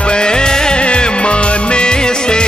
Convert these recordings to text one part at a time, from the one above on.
पैमाने से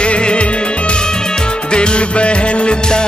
दिल बहलता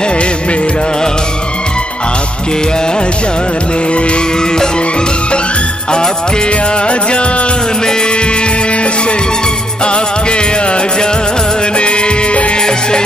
है मेरा आपके आ जाने से आपके आ जाने से, आपके आ जाने से,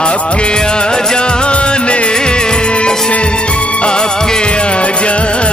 आपके आ जाने से, आपके आ जाने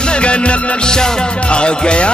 जन्नत का नक्शा आ गया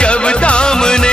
जब दामने।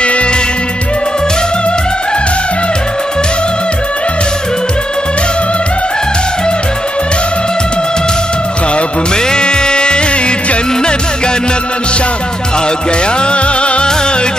खाब में जन्नत का नक्शा आ गया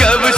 जब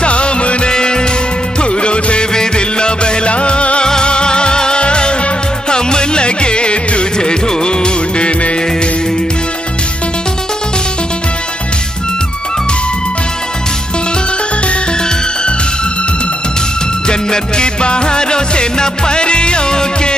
बाहरों से न परियों के,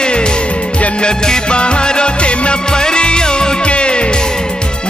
जन्नत की बाहरों से न परियों के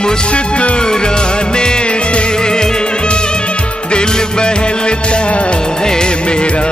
मुस्कुराने से दिल बहलता है मेरा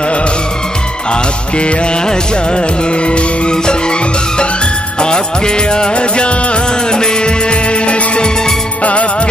आपके आ जाने से, आपके आ जाने से, आपके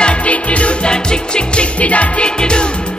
da dee dee doo da chick chick chick dee da dee dee doo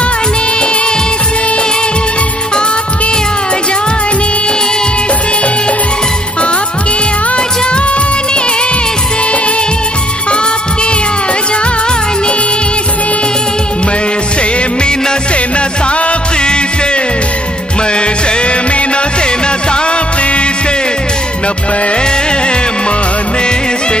पैमाने से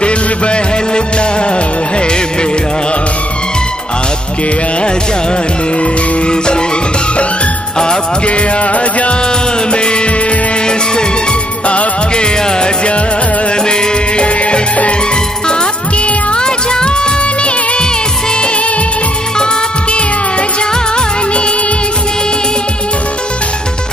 दिल बहलता है मेरा आपके आ जाने से आपके आ जाने